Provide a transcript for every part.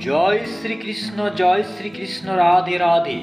জয় শ্রীকৃষ্ণ জয় শ্রীকৃষ্ণ, রাধে রাধে।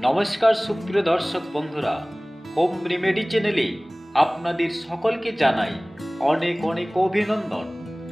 নমস্কার সুপ্রিয় দর্শক বন্ধুরা, হোম রেমেডি চ্যানেলে আপনাদের সকলকে জানাই অনেক অনেক অভিনন্দন।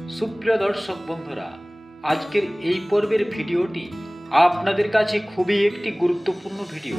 সুপ্রিয় দর্শক বন্ধুরা, আজকের এই পর্বের ভিডিওটি আপনাদের কাছে খুবই একটি গুরুত্বপূর্ণ ভিডিও।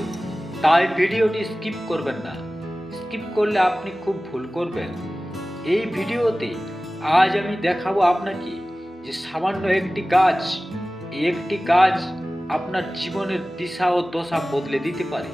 তাই ভিডিওটি স্কিপ করবেন না। স্কিপ করলে আপনি খুব ভুল করবেন। এই ভিডিওতে আজ আমি দেখাবো আপনাকে যে সামান্য একটি এই একটি গাছ আপনার জীবনের দিশা ও দশা বদলে দিতে পারে।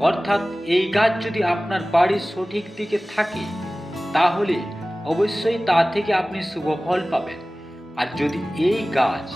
অর্থাৎ এই গাছ যদি আপনার বাড়ির সঠিক দিকে থাকে, তাহলে অবশ্যই তা থেকে আপনি শুভ ফল পাবেন। আর যদি এই গাছ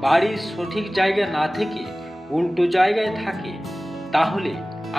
বাড়ির সঠিক জায়গা না থেকে উল্টো জায়গায় থাকে, তাহলে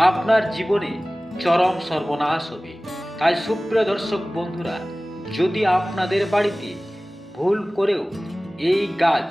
আপনার জীবনে চরম সর্বনাশ হবে। তাই সুপ্রিয় দর্শক বন্ধুরা, যদি আপনাদের বাড়িতে ভুল করেও এই গাছ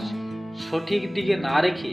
সঠিক দিকে না রেখে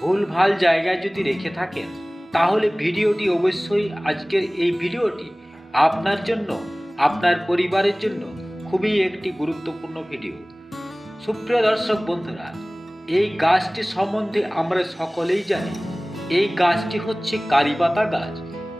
ভুল ভালো জায়গায় যদি রেখে থাকেন, তাহলে ভিডিওটি অবশ্যই আজকের এই ভিডিওটি আপনার জন্য, আপনার পরিবারের জন্য খুবই একটি গুরুত্বপূর্ণ ভিডিও। সুপ্রিয় দর্শক বন্ধুরা, এই গাছটি সম্বন্ধে আমরা সকলেই জানি, এই গাছটি হচ্ছে কারিপাতা গাছ।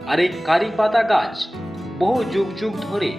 আর এই কারিপাতা গাছ বহু যুগ যুগ ধরে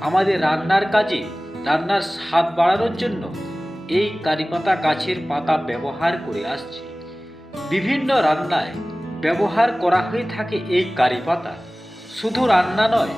আমাদের রান্নার কাজে রান্নার স্বাদ বাড়ানোর জন্য এই কারিপাতা গাছের পাতা ব্যবহার করে আসছে। বিভিন্ন রান্নায় ব্যবহার করা হয়ে থাকে এই কারি পাতা শুধু রান্না নয়,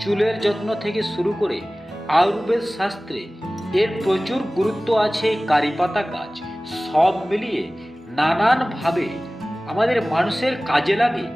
চুলের যত্ন থেকে শুরু করে আয়ুর্বেদ শাস্ত্রে এর প্রচুর গুরুত্ব আছে এই কারি পাতা গাছ। সব মিলিয়ে নানানভাবে আমাদের মানুষের কাজে লাগে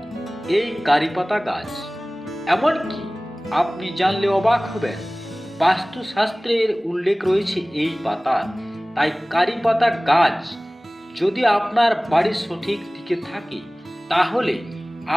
এই কারি পাতা গাছ। এমনকি আপনি জানলে অবাক হবেন বাস্তুশাস্ত্রের উল্লেখ রয়েছে এই পাতা। তাই কারি পাতা গাছ যদি আপনার বাড়ির সঠিক দিকে থাকে, তাহলে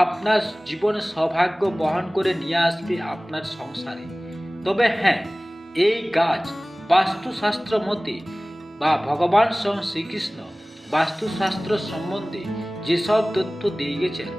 আপনার জীবনে সৌভাগ্য বহন করে নিয়ে আসবে আপনার সংসারে। তবে হ্যাঁ এই গাছ বাস্তুশাস্ত্র মতে বা ভগবান স্বয়ং শ্রীকৃষ্ণ বাস্তুশাস্ত্র সম্বন্ধে যেসব তথ্য দিয়ে গেছেন,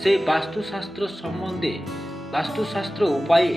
সেই বাস্তুশাস্ত্র সম্বন্ধে বাস্তুশাস্ত্র উপায়ে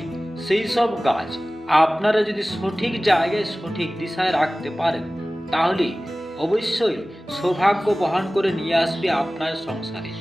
সেই সব গাছ আপনারা যদি সঠিক জায়গায় সঠিক দিশায় রাখতে পারেন, তাহলে অবশ্যই সৌভাগ্য বহন করে নিয়ে আসবে আপনার সংসারে।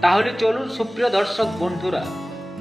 তাহলে চলুন সুপ্রিয় দর্শক বন্ধুরা,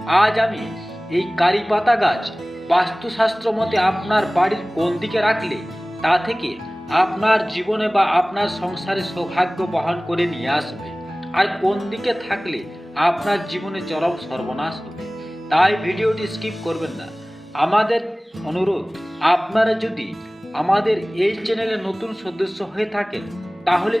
আজ আমি এই কারি পাতা গাছ বাস্তুশাস্ত্র মতে আপনার বাড়ির কোন দিকে রাখলে তা থেকে আপনার জীবনে বা আপনার সংসারে সৌভাগ্য বহন করে নিয়ে আসবে আর কোন দিকে থাকলে আপনার জীবনে চরম সর্বনাশ হবে। তাই ভিডিওটি স্কিপ করবেন না। আমাদের অনুরোধ, আপনারা যদি আমাদের এই চ্যানেলে নতুন সদস্য হয়ে থাকেন, তাহলে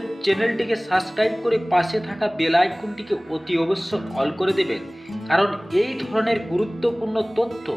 চ্যানেলটিকে সাবস্ক্রাইব করে পাশে থাকা বেল আইকনটিকে অতি অবশ্য অল করে দেবেন। কারণ এই ধরনের গুরুত্বপূর্ণ তথ্য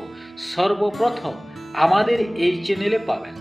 সর্বপ্রথম আমাদের এই চ্যানেলে পাবেন।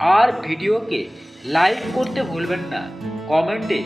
আর ভিডিওকে লাইক করতে ভুলবেন না। কমেন্টে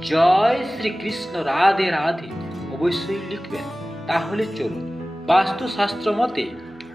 জয় শ্রীকৃষ্ণ রাধে রাধে অবশ্যই লিখবেন। তাহলে চলুন, বাস্তুশাস্ত্র মতে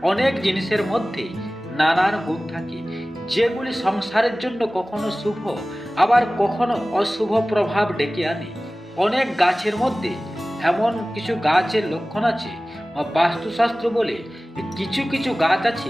অনেক জিনিসের মধ্যে নানান গুণ থাকে। যেগুলি সংসারের জন্য কখনো শুভ, আবার কখনো অশুভ প্রভাব ডেকে আনে। অনেক গাছের মধ্যে এমন কিছু গাছের লক্ষণ আছে, বা বাস্তুশাস্ত্র বলে কিছু কিছু গাছ আছে,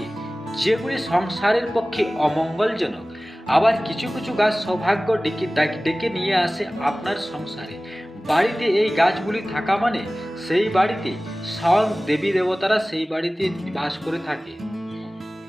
যেগুলি সংসারের পক্ষে অমঙ্গলজনক। আবার কিছু কিছু গাছ সৌভাগ্য ডেকে ডেকে নিয়ে আসে আপনার সংসারে। বাড়িতে এই গাছগুলি থাকা মানে সেই বাড়িতে স্বয়ং দেবী দেবতারা সেই বাড়িতে বাস করে থাকে।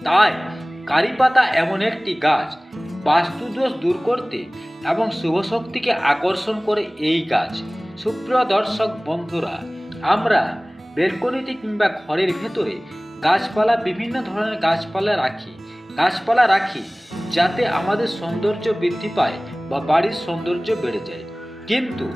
তাই কারিপাতা এমন একটি গাছ, বাস্তুদোষ দূর করতে এবং শুভ শক্তিকে আকর্ষণ করে এই গাছ। সুপ্রিয় দর্শক বন্ধুরা, আমরা বেলকনিতে কিংবা ঘরের ভেতরে গাছপালা বিভিন্ন ধরনের গাছপালা রাখি। গাছপালা রাখি যাতে আমাদের সৌন্দর্য বৃদ্ধি পায় বা বাড়ির সৌন্দর্য বেড়ে যায়। কিন্তু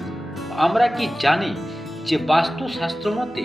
আমরা কি জানি যে বাস্তুশাস্ত্র মতে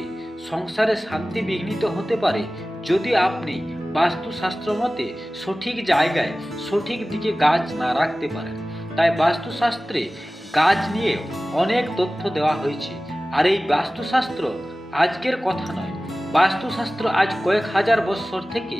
সংসারে শান্তি বিঘ্নিত হতে পারে? যদি আপনি বাস্তুশাস্ত্র মতে সঠিক জায়গায় সঠিক দিকে গাছ না রাখতে পারেন, তাই বাস্তুশাস্ত্রে গাছ নিয়ে অনেক তথ্য দেওয়া হয়েছে। আর এই বাস্তুশাস্ত্র আজকের কথা নয়। বাস্তুশাস্ত্র আজ কয়েক হাজার বৎসর থেকে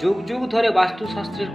যুগ যুগ ধরে বাস্তুশাস্ত্রের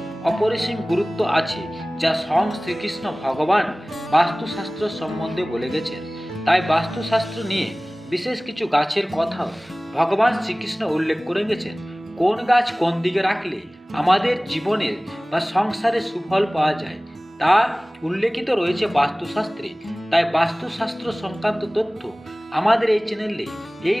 অপরিসীম গুরুত্ব আছে যা স্বয়ং শ্রীকৃষ্ণ ভগবান বাস্তুশাস্ত্র সম্বন্ধে বলে গেছেন। তাই বাস্তুশাস্ত্র নিয়ে বিশেষ কিছু গাছের কথাও ভগবান শ্রীকৃষ্ণ উল্লেখ করে গেছেন। কোন গাছ কোন দিকে রাখলে আমাদের জীবনের বা সংসারে সুফল পাওয়া যায় তা উল্লেখিত রয়েছে বাস্তুশাস্ত্রে। তাই বাস্তুশাস্ত্র সংক্রান্ত তথ্য আমাদের এই চ্যানেলে এই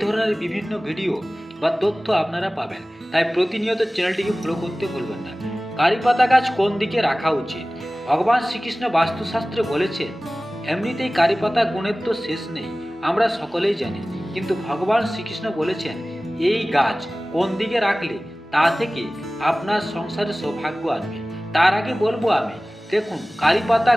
ধরনের বিভিন্ন ভিডিও বা তথ্য আপনারা পাবেন। তাই প্রতিনিয়ত চ্যানেলটিকে ফলো করতে ভুলবেন না। কারিপাতা গাছ কোন দিকে রাখা উচিত? ভগবান শ্রীকৃষ্ণ বাস্তুশাস্ত্রে বলেছেন, এমনিতেই কারিপাতা গুণের তো শেষ নেই, আমরা সকলেই জানি। কিন্তু ভগবান শ্রীকৃষ্ণ বলেছেন, এই গাছ কোন দিকে রাখলে তা থেকে আপনার সংসারে সৌভাগ্য আসবে। তার আগে বলব আমি, দেখুন কারিপাতা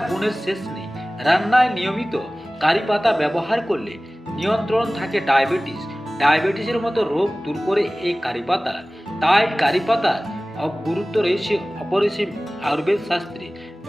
গুণের শেষ নেই। রান্নায় নিয়মিত কারিপাতা ব্যবহার করলে নিয়ন্ত্রণ থাকে ডায়াবেটিস। ডায়াবেটিসের মতো রোগ দূর করে এই কারিপাতা তাই কারিপাতার অ- গুরুত্ব রয়েছে অপরিসীম আয়ুর্বেদ শাস্ত্রে।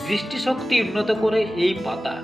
দৃষ্টিশক্তি উন্নত করে এই পাতা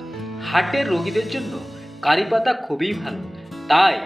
হার্টের রোগীদের জন্য কারি পাতা খুবই ভালো। তাই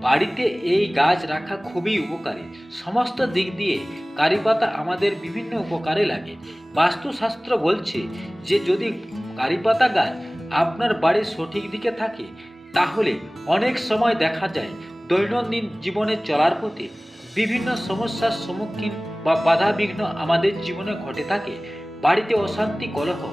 বাড়িতে এই গাছ রাখা খুবই উপকারী। সমস্ত দিক দিয়ে কারি পাতা আমাদের বিভিন্ন উপকারে লাগে। বাস্তুশাস্ত্র বলছে যে যদি কারি পাতা গাছ আপনার বাড়ির সঠিক দিকে থাকে, তাহলে অনেক সময় দেখা যায় দৈনন্দিন জীবনে চলার পথে বিভিন্ন সমস্যার সম্মুখীন বা বাধা বিঘ্ন আমাদের জীবনে ঘটে থাকে, বাড়িতে অশান্তি, কলহ,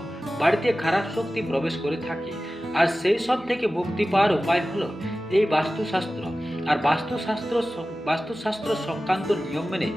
বাড়িতে খারাপ শক্তি প্রবেশ করে থাকে। আর সেই সব থেকে মুক্তি পাওয়ার উপায় হলো এই বাস্তুশাস্ত্র। আর বাস্তুশাস্ত্র বাস্তুশাস্ত্র সংক্রান্ত নিয়ম মেনে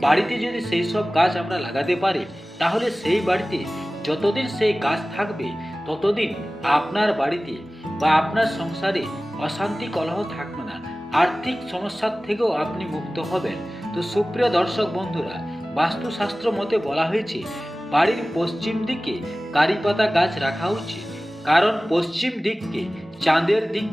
বাড়িতে যদি সেই সব গাছ আমরা লাগাতে পারি, তাহলে সেই বাড়িতে যতদিন সেই গাছ থাকবে, ততদিন আপনার বাড়িতে বা আপনার সংসারে অশান্তি, কলহ থাকবে না। আর্থিক সমস্যার থেকেও আপনি মুক্ত হবেন। তো সুপ্রিয় দর্শক বন্ধুরা, বাস্তুশাস্ত্র মতে বলা হয়েছে, বাড়ির পশ্চিম দিকে কারিপাতা গাছ রাখা উচিত। কারণ পশ্চিম দিককে চাঁদের দিক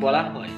বলা হয়।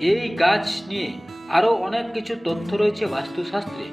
এই গাছ নিয়ে আরও অনেক কিছু তথ্য রয়েছে বাস্তুশাস্ত্রে।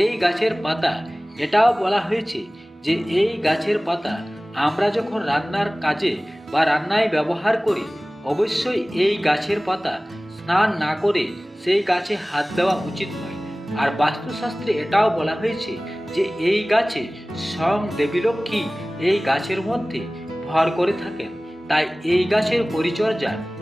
এই গাছের পাতা, এটাও বলা হয়েছে যে এই গাছের পাতা আমরা যখন রান্নার কাজে বা রান্নায় ব্যবহার করি, অবশ্যই এই গাছের পাতা স্নান না করে সেই গাছে হাত দেওয়া উচিত নয়। আর বাস্তুশাস্ত্রে এটাও বলা হয়েছে যে এই গাছে স্বয়ং দেবীলক্ষ্মী এই গাছের মধ্যে ভর করে থাকেন। তাই এই গাছের পরিচর্যা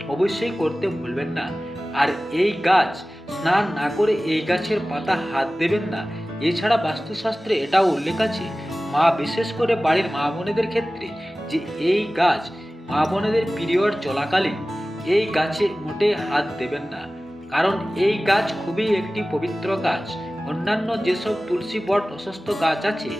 অবশ্যই করতে ভুলবেন না। আর এই গাছ স্নান না করে এই গাছের পাতা হাত দেবেন না। এছাড়া বাস্তুশাস্ত্রে এটাও উল্লেখ আছে, মা বিশেষ করে বাড়ির মা বোনেদের ক্ষেত্রে যে এই গাছ মা বোনেদের পিরিয়ড চলাকালীন এই গাছে মোটে হাত দেবেন না। কারণ এই গাছ খুবই একটি পবিত্র গাছ। অন্যান্য যেসব তুলসী বট অসুস্থ গাছ আছে,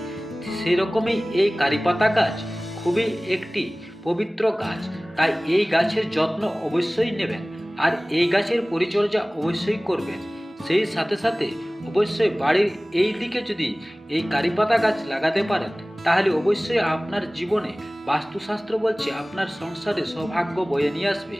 সেরকমই এই কারিপাতা গাছ খুবই একটি পবিত্র গাছ। তাই এই গাছের যত্ন অবশ্যই নেবেন আর এই গাছের পরিচর্যা অবশ্যই করবেন। সেই সাথে সাথে অবশ্যই বাড়ির এই দিকে যদি এই কারিপাতা গাছ লাগাতে পারেন, তাহলে অবশ্যই আপনার জীবনে বাস্তুশাস্ত্র বলছে আপনার সংসারে সৌভাগ্য বয়ে নিয়ে আসবে।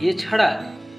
এছাড়া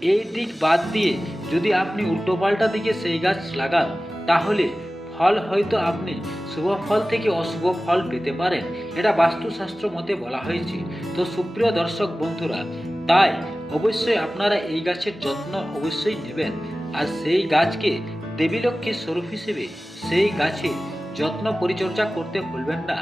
এই দিক বাদ দিয়ে যদি আপনি উল্টোপাল্টা দিকে সেই গাছ লাগান, তাহলে ফল হয়তো আপনি শুভ ফল থেকে অশুভ ফল পেতে পারেন। এটা বাস্তুশাস্ত্র মতে বলা হয়েছে। তো সুপ্রিয় দর্শক বন্ধুরা, তাই অবশ্যই আপনারা এই গাছের যত্ন অবশ্যই নেবেন। আর সেই গাছকে দেবীলক্ষ্মীর স্বরূপ হিসেবে সেই গাছের যত্ন পরিচর্যা করতে ভুলবেন না।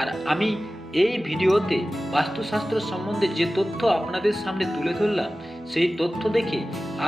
আর আমি এই ভিডিওতে বাস্তুশাস্ত্র সম্বন্ধে যে তথ্য আপনাদের সামনে তুলে ধরলাম, সেই তথ্য দেখে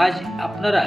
আজ আপনারা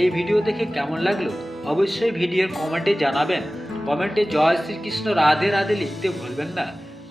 এই ভিডিও দেখে কেমন লাগল অবশ্যই ভিডিওর কমেন্টে জানাবেন। কমেন্টে জয় শ্রীকৃষ্ণ রাধে রাধে লিখতে ভুলবেন না।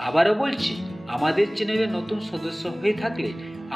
আবারও বলছি, আমাদের চ্যানেলে নতুন সদস্য হয়ে থাকলে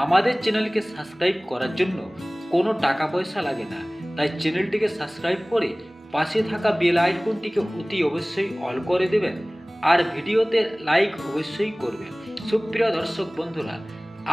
আমাদের চ্যানেলকে সাবস্ক্রাইব করার জন্য কোনো টাকা পয়সা লাগে না। তাই চ্যানেলটিকে সাবস্ক্রাইব করে পাশে থাকা বেল আইকনটিকে অতি অবশ্যই অল করে দেবেন। আর ভিডিওতে লাইক অবশ্যই করবেন। সুপ্রিয় দর্শক বন্ধুরা,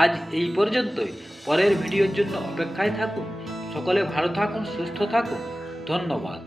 আজ এই পর্যন্তই। পরের ভিডিওর জন্য অপেক্ষায় থাকুন। সকলে ভালো থাকুন, সুস্থ থাকুন। ধন্যবাদ।